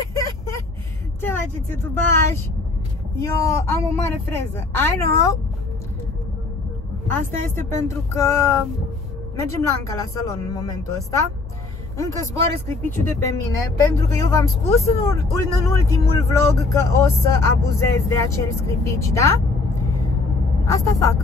Ce faceți, youtubaș? Eu am o mare freză. I know! Asta este pentru că mergem la Anca la salon în momentul ăsta. Încă zboară scripiciul de pe mine, pentru că eu v-am spus în, în ultimul vlog că o să abuzez de acel scripici, da? Asta fac.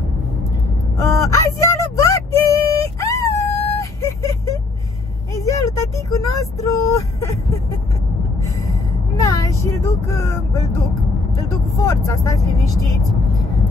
Uh, azi e lui Bacti! Ah! E ziua lui taticul nostru! da, și îl duc, îl duc, îl duc cu forța, stați liniștiți.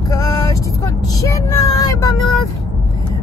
Că știți că ce naiba mi-a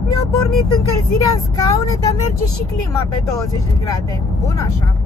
mi pornit încălzirea în scaune, dar merge și clima pe 20 de grade. Bun așa.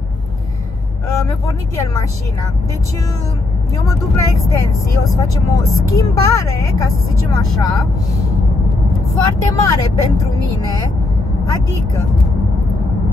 Uh, mi-a pornit el mașina. Deci uh, eu mă duc la extensii, o să facem o schimbare, ca să zicem așa, foarte mare pentru mine. Adică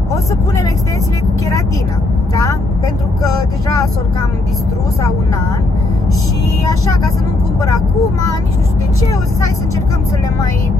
o să punem extensiile cu keratină, da? Pentru că deja s-au cam distrus sau un an și așa, ca să nu cumpăr acum, nici nu știu de ce, o să hai să încercăm să le mai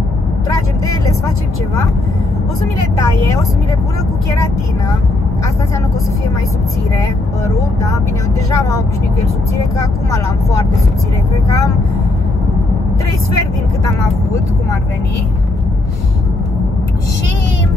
tragem de ele, să facem ceva. O să mi le taie, o să mi le pună cu keratină. Asta înseamnă că o să fie mai subțire părul, da? Bine, eu deja m-am obișnuit cu el subțire, că acum l-am foarte subțire. Cred că am 3 sfert din cât am avut, cum ar veni. Și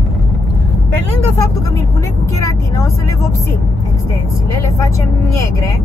pe lângă faptul că mi-l pune cu keratină, o să le vopsim extensiile, le facem negre,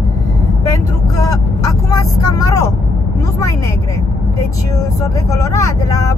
pentru că acum sunt cam maro, nu sunt mai negre. Deci uh, s-au decolorat de la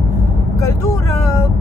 căldură,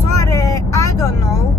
soare, I don't know,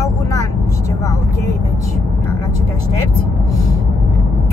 au un an și ceva, ok? Deci, na, la ce te aștepți?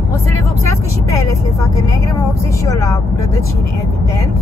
O să le vopsească și pe ele să le facă negre, mă vopsesc și eu la rădăcini, evident.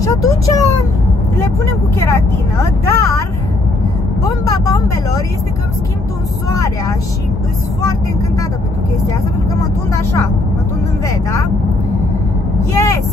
Și atunci le punem cu keratină, dar Bomba bombelor este că îmi schimb tunsoarea și sunt foarte încântată pentru chestia asta, pentru că mă tund așa, mă tund în V, da? Yes!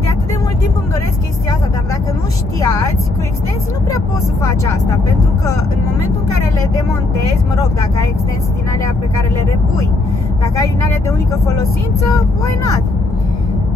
De atât de mult timp îmi doresc chestia asta, dar dacă nu știați, cu extensii nu prea poți să faci asta, pentru că în momentul în care le demontezi, mă rog, dacă ai extensii din alea pe care le repui, dacă ai din alea de unică folosință, why not?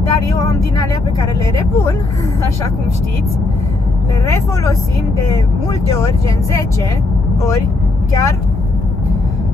Dar eu am din alea pe care le repun, așa cum știți, le refolosim de multe ori, gen 10 ori chiar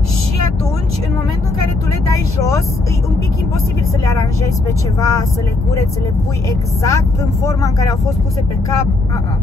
și atunci, în momentul în care tu le dai jos, e un pic imposibil să le aranjezi pe ceva, să le cureți, să le pui exact în forma în care au fost puse pe cap. A -a.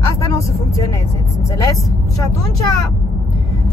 Asta nu o să funcționeze, înțeles? Și atunci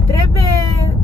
trebuie,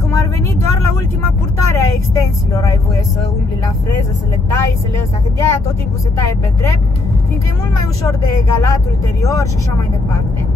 cum ar veni, doar la ultima purtare a extensiilor ai voie să umbli la freză, să le tai, să le ăsta, că de aia tot timpul se taie pe drept fiindcă e mult mai ușor de egalat ulterior și așa mai departe.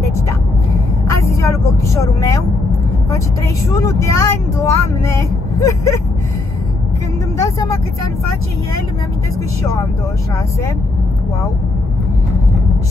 Deci da, azi e ziua lui Boctișorul meu, face 31 de ani, doamne! Când îmi dau seama câți ani face el, îmi amintesc că și eu am 26, wow!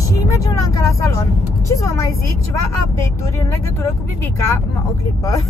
Și mergem la încă la salon. Ce să vă mai zic? Ceva update-uri în legătură cu Bibica. O clipă.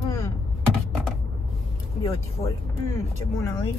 mm. Beautiful. Mm, ce bună e.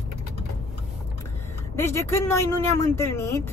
Deci de când noi nu ne-am întâlnit,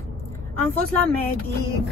am fost la medic.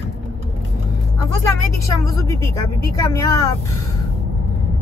Am fost la medic și am văzut Bibica. Bibica mea pf,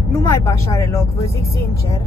nu mai așa are loc, vă zic sincer.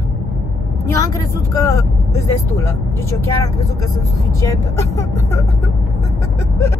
Eu am crezut că îți destulă. Deci eu chiar am crezut că sunt suficientă.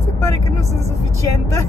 Se pare că nu sunt suficientă.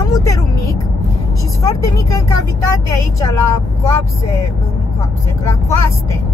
am uterul mic și sunt foarte mică în cavitate aici la coapse, nu coapse, la coaste,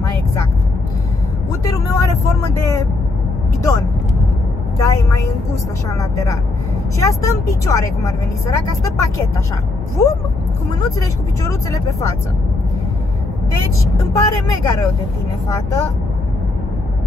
mai exact. Uterul meu are formă de bidon. Da, e mai îngust așa în lateral. Și ea stă în picioare, cum ar veni, săraca, stă pachet așa. Vum, cu mânuțele și cu picioruțele pe față. Deci, îmi pare mega rău de tine, fată.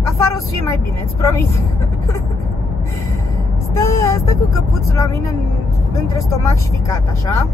Afară o să fie mai bine, îți promit. stă, stă cu căpuțul la mine în, între stomac și ficat, așa.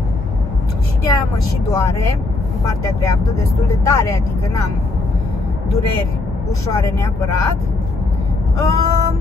Și de aia mă și doare în partea dreaptă, destul de tare, adică n-am dureri ușoare neapărat. Uh,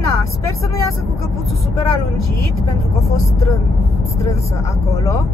na, sper să nu iasă cu căpuțul super alungit, pentru că a fost strân, strânsă acolo.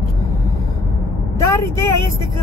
Dar ideea este că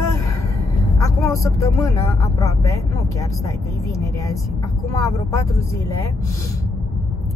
acum o săptămână aproape, nu chiar, stai că e vineri azi, acum vreo 4 zile,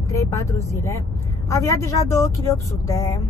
3-4 zile, avea deja 2 kg 800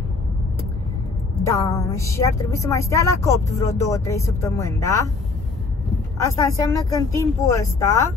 da, și ar trebui să mai stea la copt vreo 2-3 săptămâni, da? Asta înseamnă că în timpul ăsta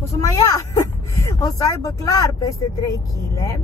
o să mai ia, o să aibă clar peste 3 kg.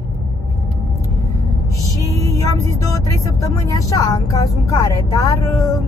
Și eu am zis 2-3 săptămâni așa așa, în cazul în care, dar uh,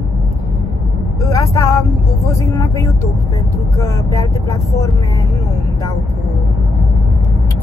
asta o zic numai pe YouTube, pentru că pe alte platforme nu îmi dau cu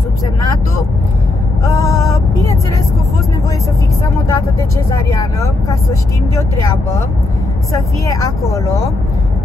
subsemnatul. Uh, bineînțeles că a fost nevoie să fixăm o dată de cezariană ca să știm de o treabă, să fie acolo,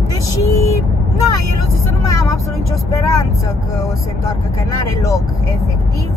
deși na, el o zis să nu mai am absolut nicio speranță că o se întoarcă, că n-are loc efectiv.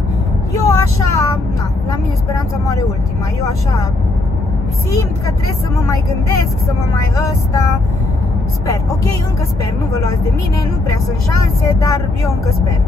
Eu așa, na, la mine speranța moare ultima, eu așa simt că trebuie să mă mai gândesc, să mă mai ăsta, sper, ok, încă sper, nu vă luați de mine, nu prea sunt șanse, dar eu încă sper.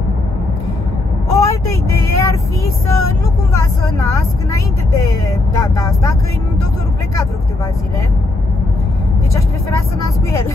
O altă idee ar fi să nu cumva să nasc înainte de data asta, că doctorul plecat vreo câteva zile. Deci aș prefera să nasc cu el.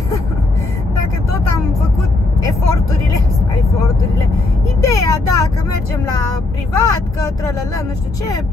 Dacă tot am făcut eforturile, eforturile, ideea, da, că mergem la privat, că trălălă, nu știu ce,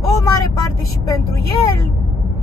o mare parte și pentru el,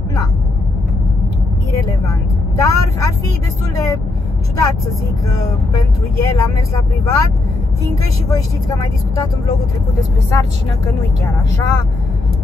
na, irelevant. Dar ar fi destul de ciudat să zic că pentru el am mers la privat, fiindcă și voi știți că am mai discutat în vlogul trecut despre sarcină, că nu e chiar așa,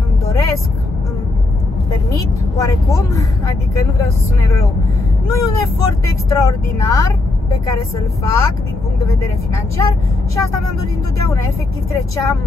îmi doresc, îmi permit, oarecum, adică nu vreau să sune rău. Nu e un efort extraordinar pe care să-l fac din punct de vedere financiar și asta mi-am dorit întotdeauna. Efectiv treceam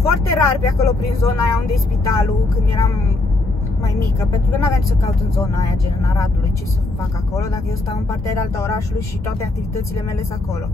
foarte rar pe acolo prin zona aia unde e spitalul, când eram mai mică, pentru că nu aveam să caut în zona aia, gen în Aradului, ce să fac acolo, dacă eu stau în partea alta orașului și toate activitățile mele sunt acolo.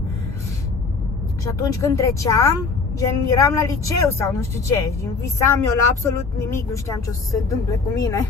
Și atunci când treceam, gen eram la liceu sau nu știu ce, visam eu la absolut nimic, nu știam ce o să se întâmple cu mine,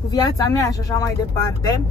cu viața mea și așa mai departe.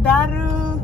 Dar uh,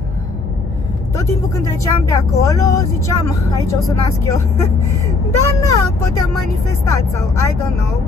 tot timpul când treceam pe acolo, ziceam, aici o să nasc eu. Dar na, poate am manifestat sau I don't know.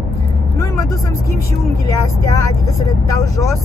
Nu mă duc să-mi schimb și unghiile astea, adică să le dau jos,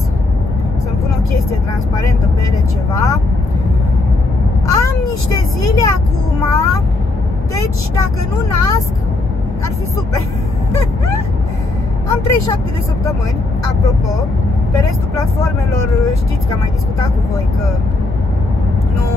să-mi pun o chestie transparentă pe ele ceva. Am niște zile acum deci, dacă nu nasc, ar fi super. Am 37 de săptămâni, apropo. Pe restul platformelor știți că am mai discutat cu voi că nu,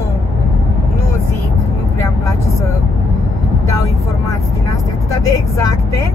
nu zic, nu prea îmi place să dau informații din astea atât de exacte.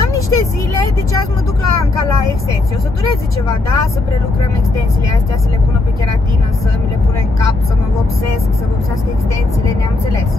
Am niște zile, deci azi mă duc la Anca la extensie. O să dureze ceva, da? Să prelucrăm extensiile astea, să le pună pe keratină, să mi le pune în cap, să mă vopsesc, să vopsească extensiile, ne-am înțeles.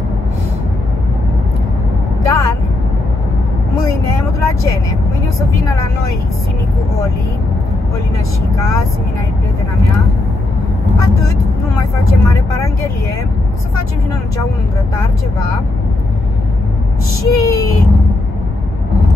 Dar, mâine mă duc la Gene. Mâine o să vină la noi Simi cu Oli, Olina Șica, Simina e prietena mea. Atât, nu mai facem mare paranghelie, să facem și noi un grătar, ceva. Și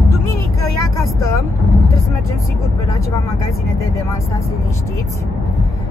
duminică ia ca stăm, trebuie să mergem sigur pe la ceva magazine de demal, stați liniștiți.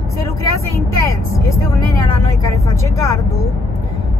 Se lucrează intens, este un nenea la noi care face gardul,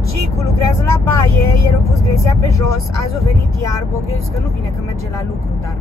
Cicu lucrează la baie, el a pus gresia pe jos, azi a venit iar, Bog, eu zis că nu vine, că merge la lucru, dar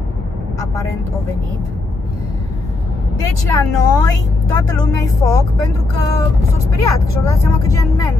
aparent a venit. Deci la noi, toată lumea e foc, pentru că s-au speriat, că și-au dat seama că gen, man,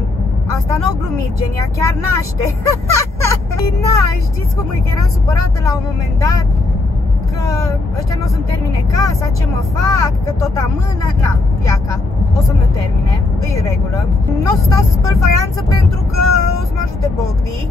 asta nu o glumit, gen, ea chiar naște. na, știți cum e, că eram supărată la un moment dat, că ăștia nu o să-mi termine casa, ce mă fac, că tot amână, na, iaca, o să mă termine, e în regulă. Nu o să stau să spăl faianță pentru că o să mă ajute Bogdi.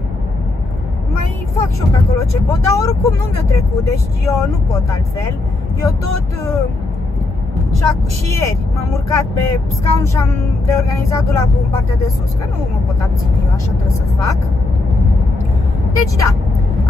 Mai fac și eu pe acolo ce pot, dar oricum nu mi-o trecut, deci eu nu pot altfel. Eu tot uh, și ieri m-am urcat pe scaun și am reorganizat dulapul în partea de sus, că nu mă pot abține, eu așa trebuie să fac. Deci da,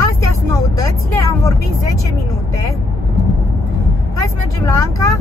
astea sunt noutățile, am vorbit 10 minute. Hai să mergem la Anca.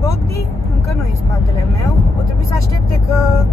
Bogdi încă nu e în spatele meu. O trebuie să aștepte că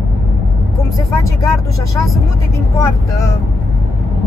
cum se face gardul și așa, să mute din poartă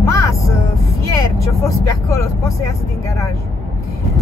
masă, fier, ce-a fost pe acolo, poate să iasă din garaj.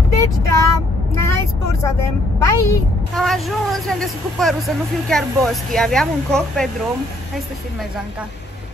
Deci da, hai spor să avem. Bye! Am ajuns, mi-am desfăcut părul, să nu fiu chiar boschi. Aveam un coc pe drum. Hai să filmez, Anca.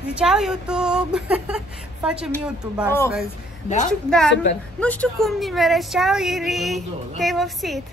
Ziceau YouTube! Facem YouTube oh, astăzi. Oh, da? Nu știu, da, Super. Nu, nu știu cum nimeresc. Ceau, Iri! Te-ai vopsit?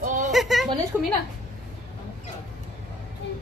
Oh, mănânci cu mine?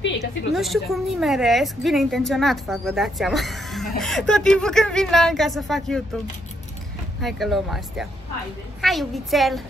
Pic, nu știu cum nimeresc, bine intenționat fac, vă dați seama. Tot timpul când vin la Anca să fac YouTube. Hai că luăm astea. Haide. Hai, iubițel!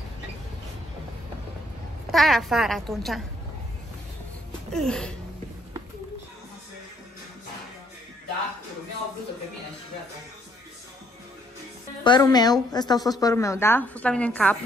Stai afară atunci. Da, mi-au o bluză pe mine și gata. părul meu, ăsta a fost părul meu, da? A fost la mine în cap.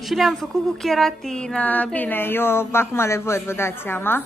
Și le-am făcut cu keratină. Bine, eu acum le văd, vă dați seama.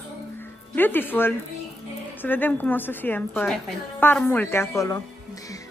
Beautiful. Să vedem cum o să fie în păr. Par multe acolo.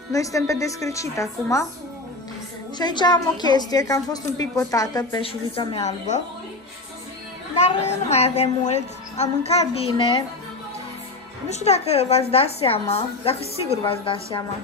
Noi suntem pe descrăcit acum. Și aici am o chestie, că am fost un pic potată pe șuvița mea albă. Dar nu mai avem mult. Am mâncat bine. Nu știu dacă v-ați dat seama, dacă sigur v-ați dat seama,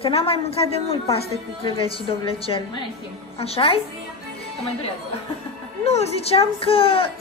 că n-am mai mâncat de mult paste cu creveți și dovlecel. Mai ai timp. Așa-i? Că mai durează. Nu, ziceam că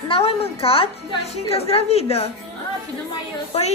n-am mai mâncat, Da, fiindcă-s gravidă. Ah, și nu mai... uh, Păi,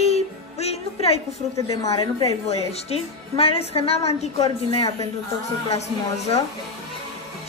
păi nu prea ai cu fructe de mare, nu prea ai voie, știi? Mai ales că n-am anticorpi din aia pentru toxoplasmoză.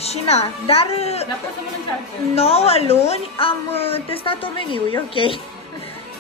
Și na, dar Dar poți să mănânci altfel. 9 luni am uh, testat omeniul, e ok.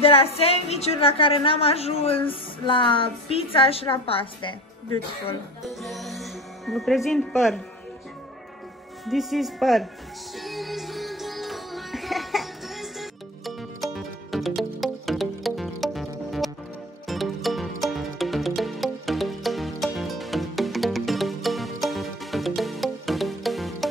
De la sandwich la care n-am ajuns, la pizza și la paste. Beautiful. Vă prezint păr. This is păr.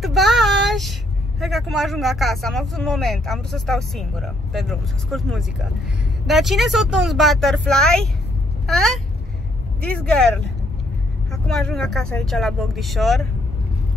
youtubaș! Hai că acum ajung acasă, am avut un moment, am vrut să stau singură pe drum, să ascult muzică. Dar cine s-o tuns Butterfly? Ha? This girl. Acum ajung acasă aici la Bogdișor.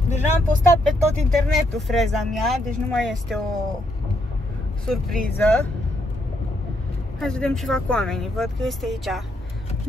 Deja am postat pe tot internetul freza mea, deci nu mai este o surpriză. Hai să vedem ce fac oamenii. Văd că este aici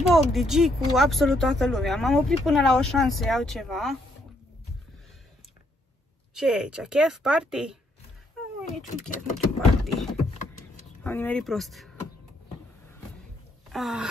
Bogdi, Gicu, absolut toată lumea. M-am oprit până la o șansă să iau ceva. Ce e aici? Chef? Party? Nu e niciun chef, niciun party. Am nimerit prost. Ah,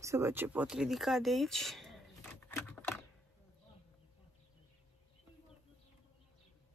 să văd ce pot ridica de aici.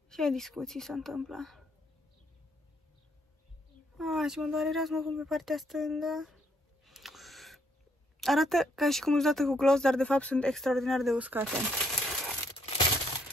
Ce discuții s-a întâmplat? Ah, ce mă doare rea să mă pun pe partea stângă. Arată ca și cum uzată cu gloss, dar de fapt sunt extraordinar de uscate.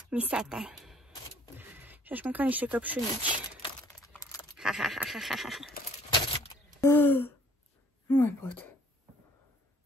Misate. Și aș mânca niște căpșunici. Ha, ha, ha, ha, ha, ha. Uh, Nu mai pot.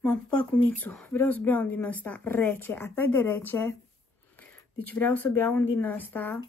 M-am pupat cu Mițu. Vreau să beau un din ăsta rece, atât de rece. Deci vreau să beau un din ăsta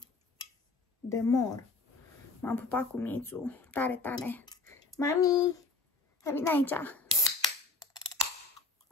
de mor. M-am pupat cu Mițu. Tare, tare. Mami, hai vine aici.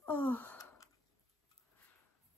Oh.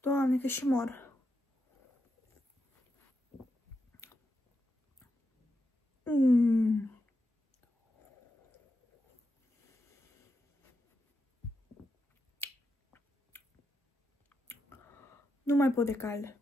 Doamne, că și mor. Mm. Nu mai pot de cald.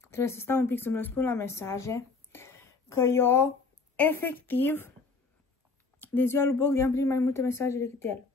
Trebuie să stau un pic să-mi răspund la mesaje. Că eu, efectiv, de ziua lui Bogdi am primit mai multe mesaje decât el.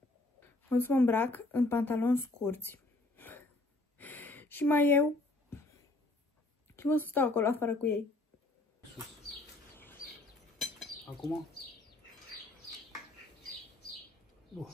O să mă îmbrac în pantaloni scurți. Și mai eu. Și mă să stau acolo afară cu ei. Acum? Nu.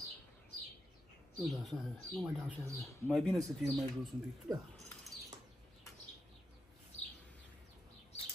Nu dansează, nu mai dansează. Mai bine să fie mai jos un pic. Da.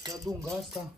Să adung asta.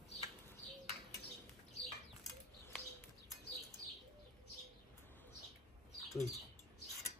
Dă-i.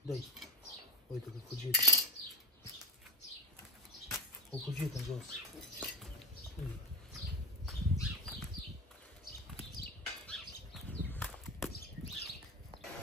Dă-i. Uite că fugit. O fugit în jos.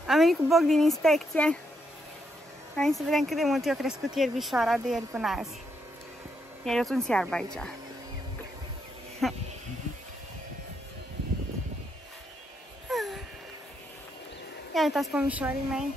Am venit cu Bog din inspecție. Am venit să vedem cât de mult i-a crescut ierbișoara de ieri până azi. Ieri o tuns iarbă aici. Ia uitați pomișorii mei.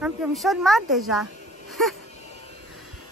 Am piomișori mari deja.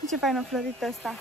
Ce fain a florit ăsta.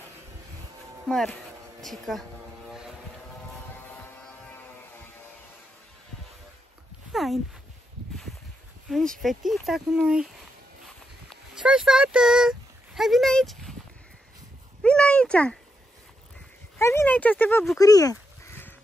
Măr, cică. Fain. Vine și fetița cu noi. Ce faci, fată? Hai, vine aici. Vine aici. Hai, vine aici să te văd bucurie.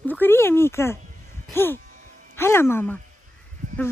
Bucurie mică. Hei, hai la mama.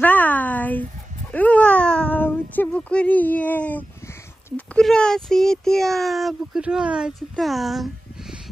Vai! Wow! Ce bucurie! Ce bucuroasă e tea! Bucuroasă, da!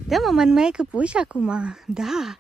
Da, mama, nu mai ai căpuși acum? Da!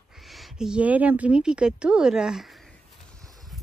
Ieri am primit picătură.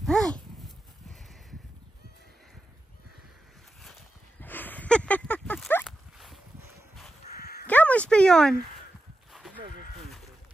Hai! Cheamă-și pe Ion!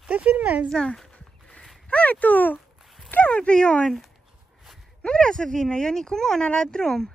Te filmez, da. Hai tu! Cheamă-l pe Ion! Nu vrea să vină, Ioni cu Mona la drum.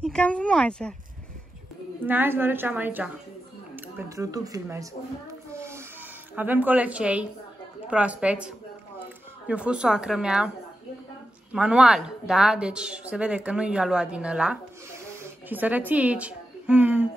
E cam frumoasă. N-ai să vă arăt aici. Pentru YouTube filmez. Avem colecei proaspeți. Eu fost soacră mea. Manual, da? Deci se vede că nu i-a luat din ăla. Și sărățici. Hmm.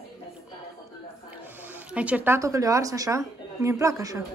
Ai certat-o că le-o ars așa? Mie-mi plac așa.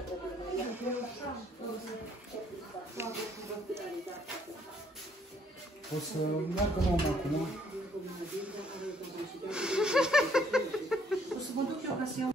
O să meargă mama acum. O să mă duc eu ca să iau.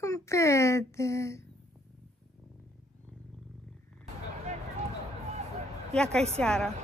Cum pede. Ia ca seara.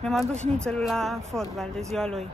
Mi-am adus șnițelul la fotbal de ziua lui.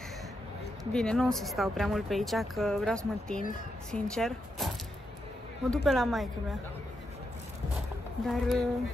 Bine, nu o să stau prea mult pe aici, că vreau să mă tind, sincer. Mă duc pe la maică mea. Dar... uh,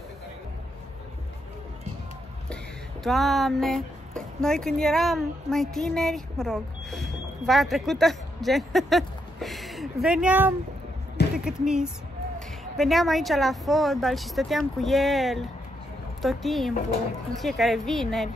Doamne, noi când eram mai tineri, mă rog, vara trecută, gen, veneam, uite cât mis, veneam aici la fotbal și stăteam cu el tot timpul, în fiecare vineri.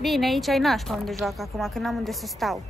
Bine, aici ai nașpa unde joacă acum, că n-am unde să stau.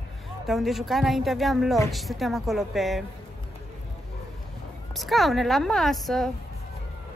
Dar unde juca înainte aveam loc și stăteam acolo pe scaune, la masă,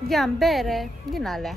beam bere, din alea.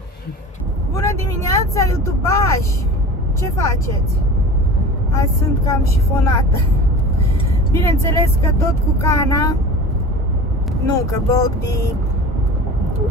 Bună dimineața, youtubași! Ce faceți? Azi sunt cam șifonată. Bineînțeles că tot cu cana. Nu, că Bogdi...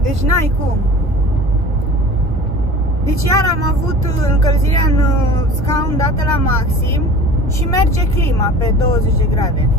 Deci n-ai cum. Deci iar am avut încălzirea în uh, scaun dată la maxim și merge clima pe 20 de grade.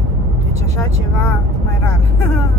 Deci așa ceva mai rar.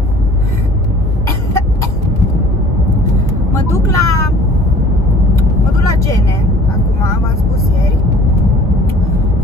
mă duc la mă duc la gene acum, v-am spus ieri.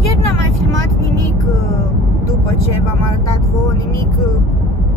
Ieri n-am mai filmat nimic uh, după ce v-am arătat vouă, nimic uh,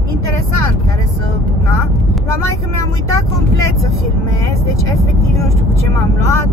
interesant care să, na. La maică mi-am uitat complet să filmez, deci efectiv nu știu cu ce m-am luat.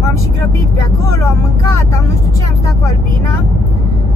M-am și grăbit pe acolo, am mâncat, am nu știu ce, am stat cu Albina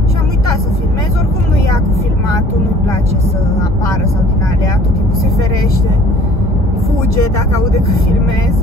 și am uitat să filmez. Oricum nu ia cu filmatul, nu-i place să apară sau din alea, tot timpul se ferește, fuge dacă aude că filmez.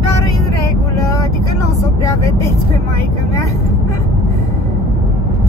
Dar e în regulă, adică nu o să o prea vedeți pe maică mea.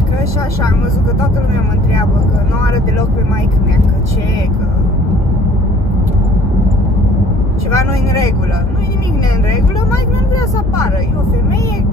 Că și așa am văzut că toată lumea mă întreabă că nu are deloc pe maică mea, că ce, că ceva nu în regulă. Nu e nimic ne în regulă, maică mea nu vrea să apară. E o femeie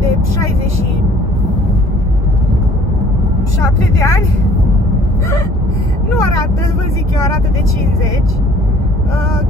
de 67 de ani nu arată, vă zic eu, arată de 50, uh,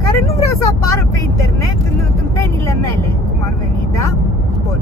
care nu vrea să apară pe internet în tâmpenile mele, cum ar veni, da? Bun.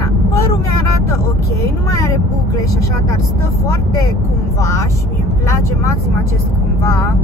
Na, părul mi arată ok, nu mai are bucle și așa, dar stă foarte cumva și mi îmi place maxim acest cumva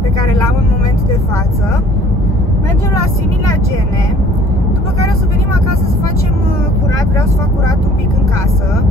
pe care l-am în momentul de față. Mergem la Similagene, după care o să venim acasă să facem uh, curat, vreau să fac curat un pic în casă,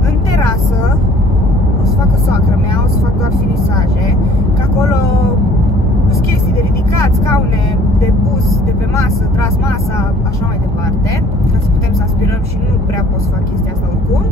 în terasă, o să facă soacră mea, o să fac doar finisaje, că acolo sunt chestii de ridicat, scaune de pus, de pe masă, tras masa, așa mai departe, ca să putem să aspirăm și nu prea pot să fac chestia asta oricum.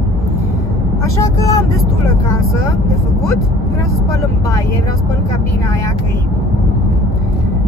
Așa că am destulă casă de făcut, vreau să spăl în baie, vreau să spăl cabina aia, că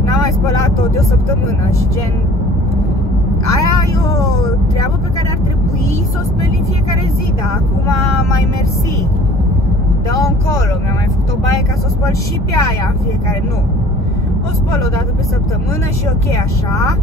n-am mai spălat-o de o săptămână și gen aia e o treabă pe care ar trebui să o speli în fiecare zi, dar acum mai mersi. De încolo, mi-am mai făcut o baie ca să o spăl și pe aia în fiecare, nu. O spăl o dată pe săptămână și ok așa.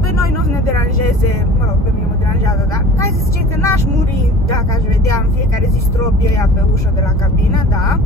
Pe noi nu ne deranjeze, mă rog, pe mine mă deranjează, dar hai să zice că n-aș muri dacă aș vedea în fiecare zi stropii ăia pe ușa de la cabină, da?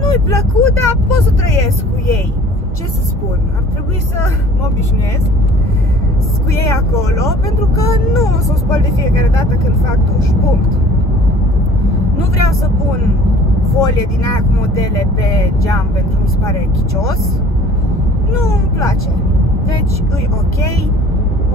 Nu-i plăcut, dar pot să trăiesc cu ei. Ce să spun? Ar trebui să mă obișnuiesc cu ei acolo, pentru că nu o să o spăl de fiecare dată când fac duș, punct. Nu vreau să pun folie din aia cu modele pe geam pentru că mi se pare chicios. Nu îmi place. Deci îi ok,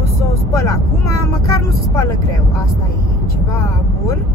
o să o spăl acum, măcar nu se spală greu. Asta e ceva bun.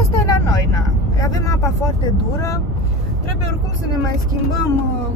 Asta e la noi, na. Avem apa foarte dură. Trebuie oricum să ne mai schimbăm uh,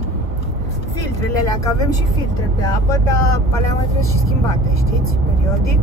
filtrele alea, că avem și filtre pe apă, dar alea mai trebuie și schimbate, știți, periodic.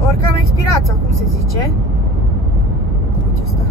Ori cam expirat, sau cum se zice. Uite asta.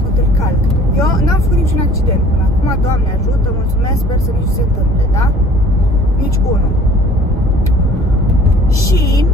Poate calc. Eu n-am făcut niciun accident până acum, Doamne ajută, mulțumesc, sper să nici se întâmple, da? Nici unul. Și,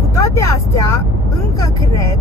cu toate astea, încă cred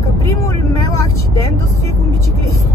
că primul meu accident o să fie cu un biciclist.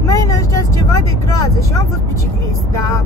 Mai ăștia ceva de groază și eu am fost biciclist, dar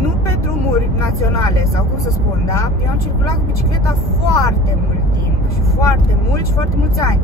nu pe drumuri naționale sau cum să spun, da? Eu am circulat cu bicicleta foarte mult timp și foarte mult și foarte mulți ani.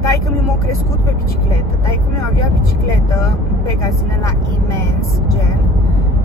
Taică mi m-a crescut pe bicicletă, taică mi avea bicicletă pe gazine la imens, gen.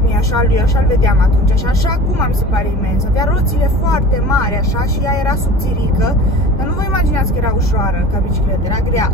Mi așa, eu așa-l vedeam atunci, așa, așa cum am se pare imens. Avea roțile foarte mari, așa, și ea era subțirică, dar nu vă imaginați că era ușoară ca bicicletă, era grea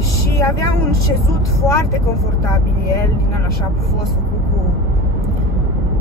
și avea un șezut foarte confortabil el, din ăla așa fost făcut cu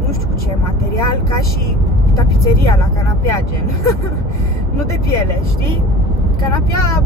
nu știu cu ce material, ca și tapizeria la canapea, gen. nu de piele, știi? Canapea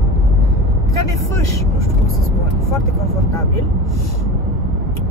ca de fâș, nu știu cum să spun, foarte confortabil.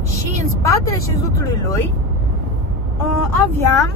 Și în spatele șezutului lui uh, aveam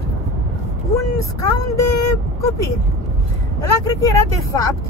un scaun de copil. Ăla cred că era de fapt,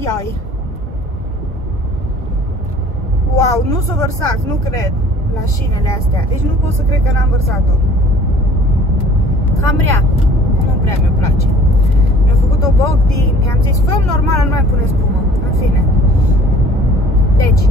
iai, Wow, nu s-a vărsat, nu cred, la șinele astea. Deci nu pot să cred că n-am vărsat-o. Cam rea. Nu prea mi-o place. Mi-a făcut o boc din... I-am zis, fă normal, nu mai pune spumă. În fine. Deci,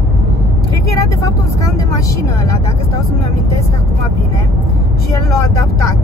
cred că era de fapt un scaun de mașină ăla, dacă stau să-mi amintesc acum bine. Și el l-a adaptat.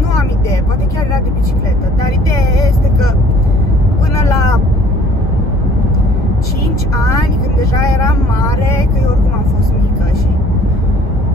Nu am idee, poate chiar era de bicicletă. Dar ideea este că până la 5 ani, când deja eram mare, că eu oricum am fost mică și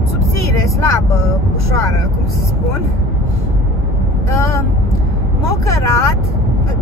subțire, slabă, ușoară, cum să spun, uh, m-a cărat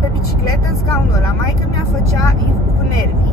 pe bicicletă în scaunul ăla. Maica mi-a făcea cu nervii.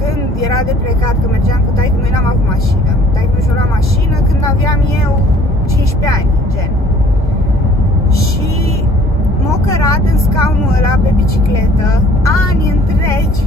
Când era de plecat, că mergeam cu taică, noi n-am avut mașină. Taică nu la mașină când aveam eu 15 ani, gen. Și m-a cărat în scaunul ăla pe bicicletă, ani întregi,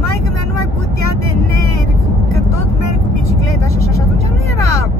maica mea nu mai putea de nervi, că tot merg cu bicicleta și așa, și atunci nu era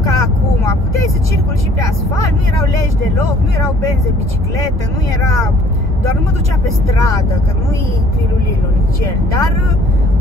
ca acum, puteai să circul și pe asfalt, nu erau legi deloc, nu erau benzi de bicicletă, nu era, doar nu mă ducea pe stradă, că nu-i trilulilu nici el, dar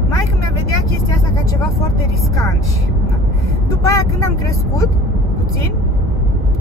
maica mea vedea chestia asta ca ceva foarte riscant și, da. După aia când am crescut, puțin,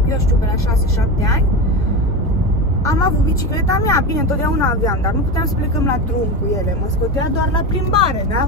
eu știu, pe la 6-7 ani, am avut bicicleta mea, bine, întotdeauna aveam, dar nu puteam să plecăm la drum cu ele, mă scotea doar la plimbare, da?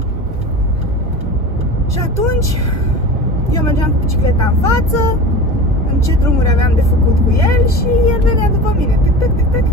Și atunci, eu mergeam cu bicicleta în față, în ce drumuri aveam de făcut cu el și el venea după mine, tic, tic, tic, tic.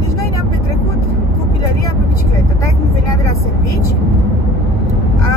Deci noi ne-am petrecut copilăria pe bicicletă. Dai cum venea de la servici,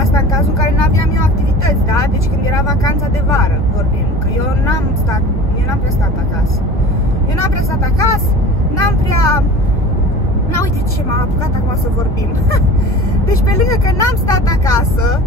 asta în cazul în care nu aveam eu activități, da? Deci când era vacanța de vară, vorbim, că eu n-am stat, eu n-am prea stat acasă. Eu n-am prea stat acasă, n-am prea... Na, uite ce m-am apucat acum să vorbim. deci pe lângă că n-am stat acasă,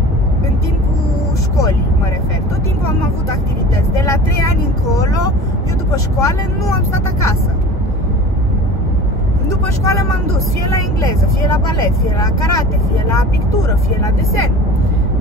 în timpul școlii, mă refer. Tot timpul am avut activități. De la 3 ani încolo, eu după școală nu am stat acasă. După școală m-am dus fie la engleză, fie la balet, fie la karate, fie la pictură, fie la desen.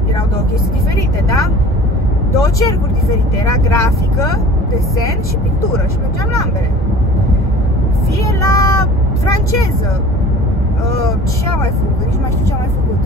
Erau două chestii diferite, da? Două cercuri diferite. Era grafică, desen și pictură și mergeam la ambele. Fie la franceză. Uh, ce am mai făcut? Nici nu mai știu ce am mai făcut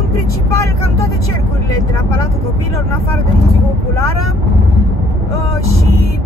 în principal cam toate cercurile de la Palatul Copiilor, în afară de muzică populară uh, și,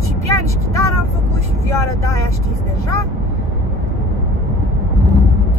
și pian și chitară am făcut și vioară, da, aia știți deja.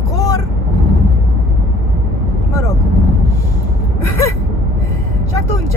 Cor, mă rog. și atunci,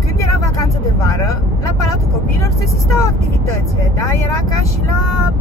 când era vacanță de vară, la Palatul Copiilor se sistau activitățile, da? Era ca și la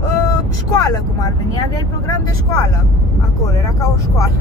uh, școală, cum ar veni, avea el program de școală acolo, era ca o școală.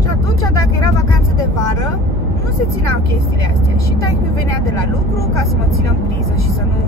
Și atunci, dacă era vacanță de vară, nu se țineau chestiile astea. Și taică venea de la lucru ca să mă țină în priză și să nu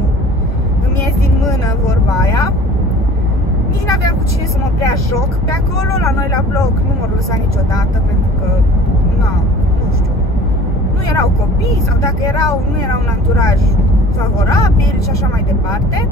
îmi ies din mână vorba aia. Nici n-aveam cu cine să mă prea joc pe acolo, la noi la bloc nu m-au lăsat niciodată pentru că, na, nu știu, nu erau copii sau dacă erau, nu era un anturaj favorabil și așa mai departe.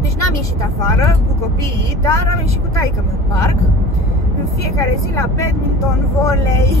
Deci n-am ieșit afară cu copiii, dar am ieșit cu taică în parc în fiecare zi la badminton, volei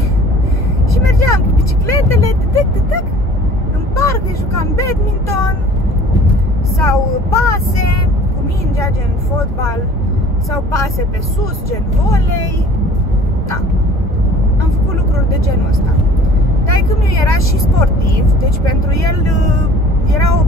și mergeam cu bicicletele, tăc, tăc, tăc, în parc, ne jucam badminton sau pase cu mingea, gen fotbal, sau pase pe sus, gen volei. Da, am făcut lucruri de genul ăsta. Dar cum eu era și sportiv, deci pentru el uh, era o,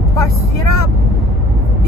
era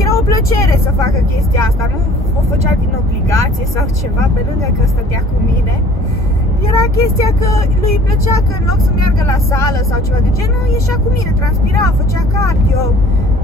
era o plăcere să facă chestia asta, nu o făcea din obligație sau ceva, pe lângă că stătea cu mine. Era chestia că lui îi plăcea că în loc să meargă la sală sau ceva de genul, ieșea cu mine, transpira, făcea cardio.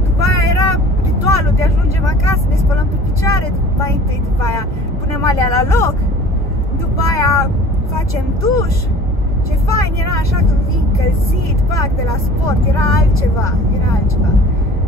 După aia era ritualul de ajungem acasă, ne spălăm pe picioare, după întâi, după aia punem alea la loc, după aia facem duș. Ce fain era așa când vii încălzit, pac, de la sport, era altceva, era altceva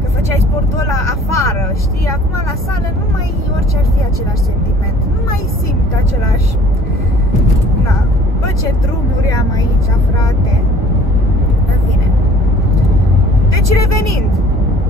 că făceai sportul ăla afară, știi? Acum la sală nu mai orice ar fi același sentiment, nu mai simt același... Na, bă, ce drumuri am aici, frate. În fine. Deci revenind,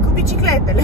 cu bicicletele.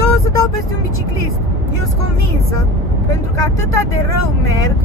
Eu o să dau peste un biciclist, eu sunt convinsă, pentru că atâta de rău merg,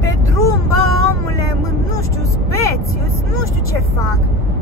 pe drum, bă, omule, nu știu, speți, nu știu ce fac,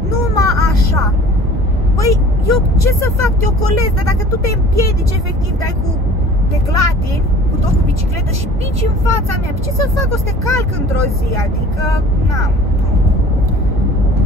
numai așa. Păi, eu ce să fac? Te ocolez, dar dacă tu te împiedici efectiv, dai cu teclatin, cu tot cu bicicletă și pici în fața mea, ce să fac? O să te calc într-o zi, adică, n-am, nu.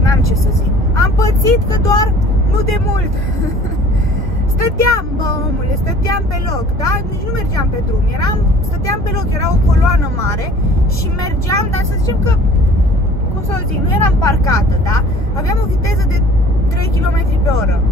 N-am ce să zic. Am pățit că doar nu de mult. stăteam, bă, omule, stăteam pe loc, da? Nici nu mergeam pe drum, eram, stăteam pe loc, era o coloană mare și mergeam, dar să zicem că, cum să zic, nu eram parcată, da? Aveam o viteză de 3 km pe oră.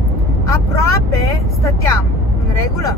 Aproape stăteam, în regulă.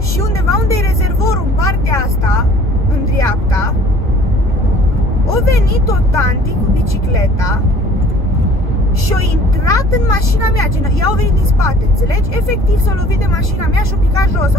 Și undeva unde e rezervorul, în partea asta, în dreapta, o venit o tanti cu bicicleta și a intrat în mașina mea, gen, ea au venit din spate, înțelegi? Efectiv s-a lovit de mașina mea și a picat jos.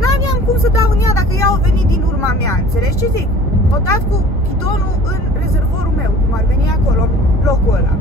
N-aveam cum să dau în ea dacă ea a venit din urma mea, înțelegi ce zic? O dat cu ghidonul în rezervorul meu, cum ar veni acolo, locul ăla.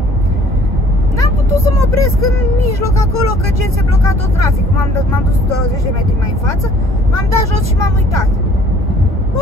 N-am putut să mă opresc în mijloc acolo, că gen se bloca tot traficul. M-am dus 20 de metri mai în față, m-am dat jos și m-am uitat.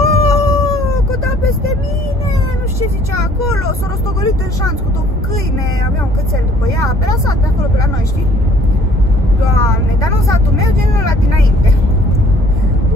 Oh, că da peste mine, nu știu ce zicea acolo, s-a rostogolit în șanț cu tot cu câine, avea un cățel după ea, pe la sat, pe acolo, pe la noi, știi? Doamne, dar nu satul meu, genul ăla dinainte.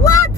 What?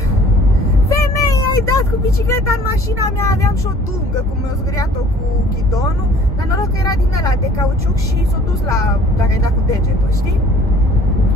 Femeie, ai dat cu bicicleta în mașina mea, aveam și o dungă, cum mi-a zgâriat-o cu ghidonul, dar noroc că era din ăla de cauciuc și s-a dus la, dacă ai dat cu degetul, știi?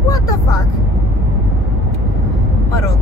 What the fuck? Mă rog.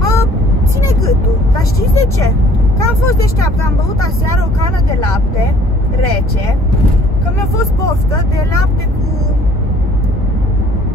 Mă ține gâtul, dar știți de ce? Că am fost deșteaptă, am băut aseară o cană de lapte rece Că mi-a fost poftă de lapte cu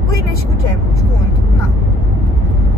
pâine și cu gem și cu unt. Na.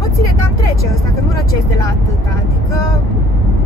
Mă ține, dar îmi trece ăsta, că nu răcesc de la atâta, adică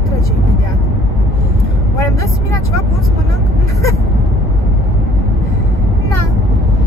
trece imediat. Oare îmi dă Simina ceva bun să mănânc? Na.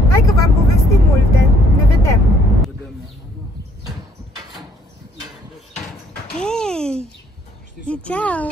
Hai că v-am povestit multe. Ne vedem. Hei! E ceau!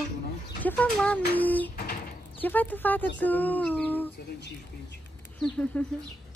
Ce fac mami? Ce faci tu, fată, tu?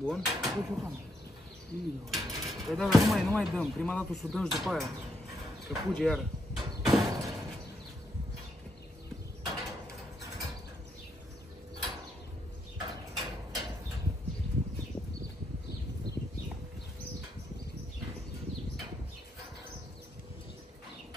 Să avem 15 aici. Bun? Păi da, dar nu mai, nu mai dăm. Prima dată o să o dăm și după aia. Că fuge iară.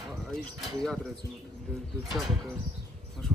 A- Aici de ea trebuie ținut, de, de țeapă, că așa.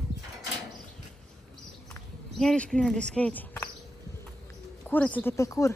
Iar ești plină de scăieți. Curăță de pe cur.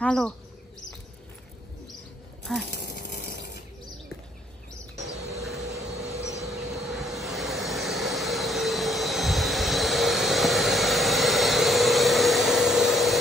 Alo. Hai.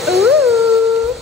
Uuu.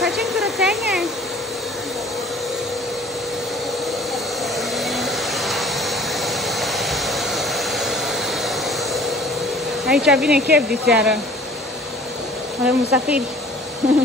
Facem curățenie? Aici vine chef de seară. Avem musafiri.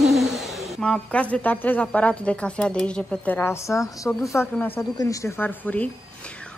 M-am apucat să detartrez aparatul de cafea de aici, de pe terasă. S-a dus soacră mea să aducă niște farfurii.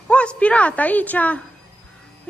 O aspirat aici.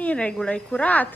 E în regulă, e curat.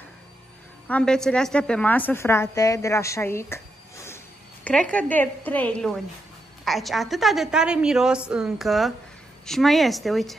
Am bețele astea pe masă, frate, de la Shaic. Cred că de 3 luni. Aici, atâta de tare miros încă. Și mai este, uite.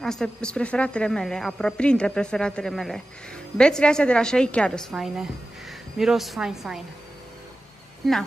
Astea sunt preferatele mele, apro printre preferatele mele. Bețile astea de la Shai chiar sunt faine. Miros fain, fain. Na.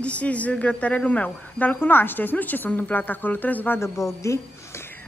This is grătărelul meu. Dar îl cunoașteți. Nu știu ce s-a întâmplat acolo. Trebuie să vadă Bogdi.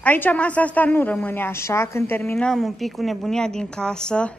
Aici masa asta nu rămâne așa. Când terminăm un pic cu nebunia din casă,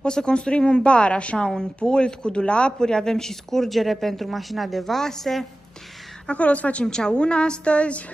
o să construim un bar, așa, un pult cu dulapuri. Avem și scurgere pentru mașina de vase. Acolo o să facem ceauna astăzi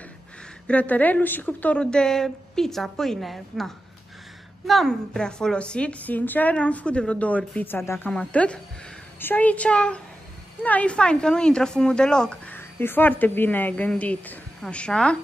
grătărelul și cuptorul de pizza, pâine, na. N-am prea folosit, sincer, am făcut de vreo două ori pizza, dacă am atât. Și aici, na, e fain că nu intră fumul deloc. E foarte bine gândit, așa.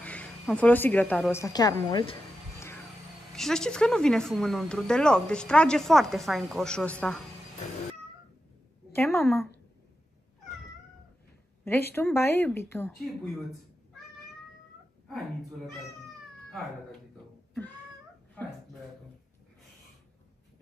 Am folosit grătarul ăsta chiar mult. Și să știți că nu vine fum înăuntru deloc, deci trage foarte fain coșul ăsta. Ce, mama? Vrei și tu un baie, iubitul? Ce puiuț? Hai, Nițu, la tati. Hai, la tati tău. Hai, băiatul.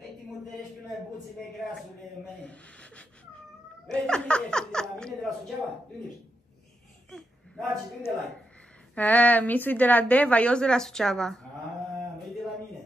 Ei, Timotei, ești pe la buțile grasule mele. Ei, de unde ești? De la mine, de la Suceava? De unde ești? Da, ce de unde l-ai? E, Misu de la Deva, eu sunt de la Suceava. Ah, nu de la mine.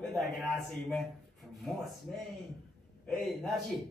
Bă, da, grasă mă. Frumos, măi. Ei, Naci,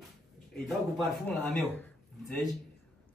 îi dau cu parfum la meu. Înțelegi?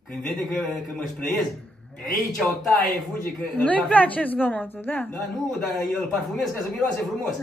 Când vede că, că mă spreiez, de aici o taie, fuge că... îl Nu-i parfum- place zgomotul, da. Da, nu, dar el îl parfumez ca să miroase frumos.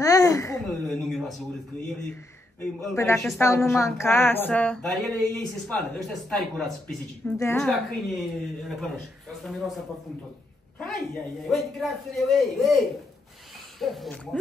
Cum îl- nu miroase urât? Că el e- îl- îl Păi mai dacă și stau spală cu numai în șampoane, cu casă. asta. Dar ele ei se spală, ăștia sunt tare curați pisicii. Da. Nu știu dacă câinii răpănoși. Și asta miroase a parfum tot. Hai, hai, hai, uite grafele, ei, ei.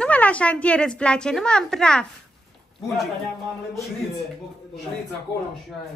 Numai la șantier îți place, numai în praf. Pungi Gata, ne-am am lămurit. șniț, uh, șniț acolo și aia.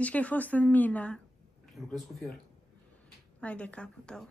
Zici că ai fost în mine. Lucrez cu fier. Mai de capul tău.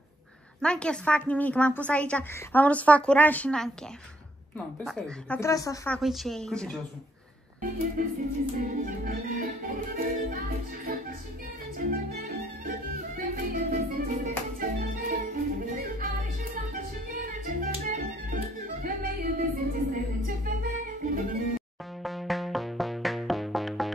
N-am chef să fac nimic, m-am pus aici, am vrut să fac curat și n-am chef. Nu, pe stai. Dar trebuie să fac, uite ce e aici. Cât e.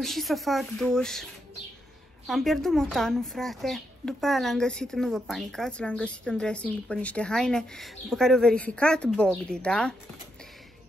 reușit să fac duș. Am pierdut motanul, frate. După aia l-am găsit, nu vă panicați, l-am găsit în dressing după niște haine, după care au verificat Bogdi, da?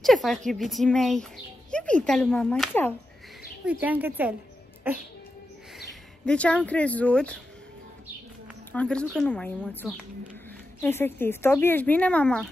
Ce fac, iubiții mei? Iubita lui mama, ceau! Uite, am cățel. Eh. Deci am crezut, am crezut că nu mai e mățu. Efectiv. Tobi, ești bine, mama?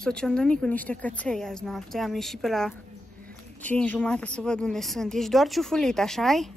S-o cu niște căței azi noapte. Am ieșit pe la 5 jumate să văd unde sunt. Ești doar ciufulit, așa -i?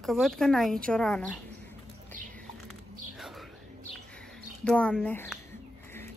Că văd că n-ai nicio rană. Doamne.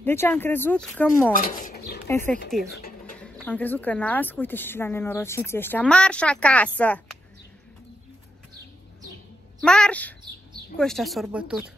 Deci am crezut că mor. Efectiv. Am crezut că nasc. Uite și la nenorociții ăștia. Marș acasă! Marș! Cu ăștia s-au bătut.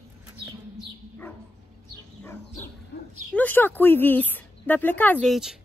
Nu știu a cui vis, dar plecați de aici.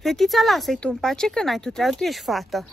Fetița, lasă-i tu în pace, că n-ai tu treabă, tu ești fată.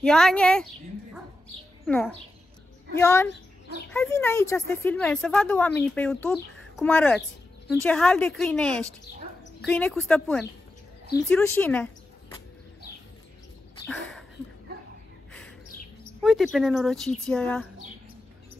Ioane? Nu. Ion? Hai vin aici să te filmezi, să vadă oamenii pe YouTube cum arăți. În ce hal de câine ești. Câine cu stăpân. Mi-ți rușine. Uite pe nenorociții aia.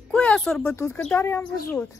Cu ea s-au bătut, că doar i-am văzut.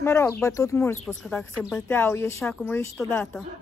Mă rog, bătut mult spus că dacă se băteau, ieșea cum ieșit odată.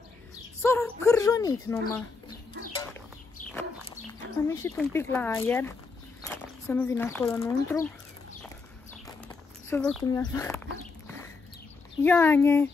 S-au cârjonit numai. Am ieșit un pic la aer să nu vin acolo înăuntru. Să văd cum i-a Ioane!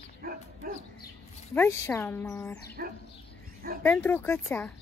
Vai șamar! Pentru o cățea.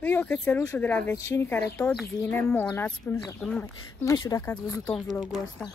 E o cățelușă de la vecini care tot vine, Mona, îți spun că nu mai, nu mai știu dacă ați văzut-o în vlogul ăsta.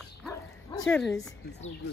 Ce râzi?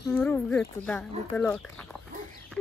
Îmi rup gâtul, da, de pe loc.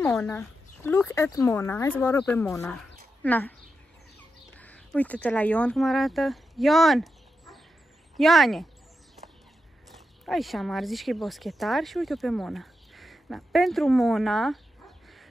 Mona. Look at Mona. Hai să vă arăt pe Mona. Na. Uite-te la Ion cum arată. Ion! Ioane! Așa mare, zici că e boschetar și uite-o pe Mona. Da. Pentru Mona,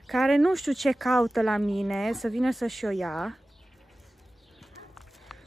care nu știu ce caută la mine, să vină să-și o ia,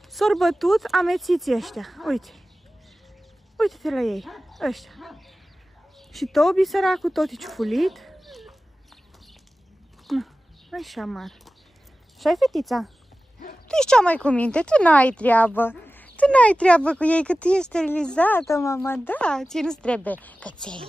s-au bătut amețiții ăștia. Uite. Uite-te la ei. Ăștia. Și Tobi, săracul, tot e ciufulit. Na, așa mare. Și ai fetița? Tu ești cea mai cu minte, tu n-ai treabă. Tu n-ai treabă cu ei, că tu ești sterilizată, mama, da, ție nu-ți trebuie căței.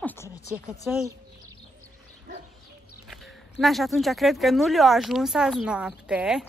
Nu trebuie ție căței. Na, și atunci cred că nu le-au ajuns azi noapte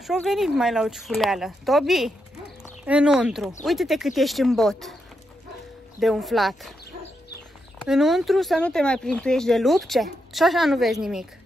și au venit mai la o ciufuleală. Tobi, înăuntru, uite-te cât ești în bot de umflat. Înăuntru să nu te mai prinzi, tu ești de lupce și așa nu vezi nimic.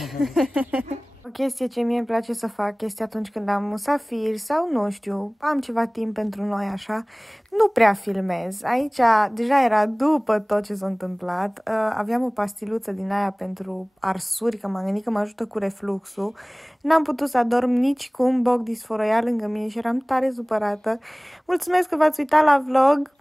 o chestie ce mie îmi place să fac este atunci când am musafiri sau nu știu, am ceva timp pentru noi așa, nu prea filmez. Aici deja era după tot ce s-a întâmplat. Uh, aveam o pastiluță din aia pentru arsuri, că m-am gândit că mă ajută cu refluxul. N-am putut să adorm nici cu un boc disforoia lângă mine și eram tare supărată. Mulțumesc că v-ați uitat la vlog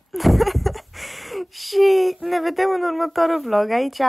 și ne vedem în următorul vlog. Aici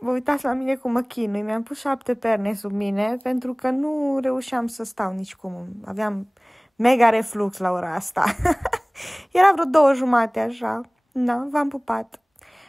vă uitați la mine cum mă chinui. Mi-am pus șapte perne sub mine pentru că nu reușeam să stau nici cum. Aveam mega reflux la ora asta. Era vreo două jumate așa. Da, v-am pupat.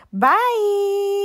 Bye!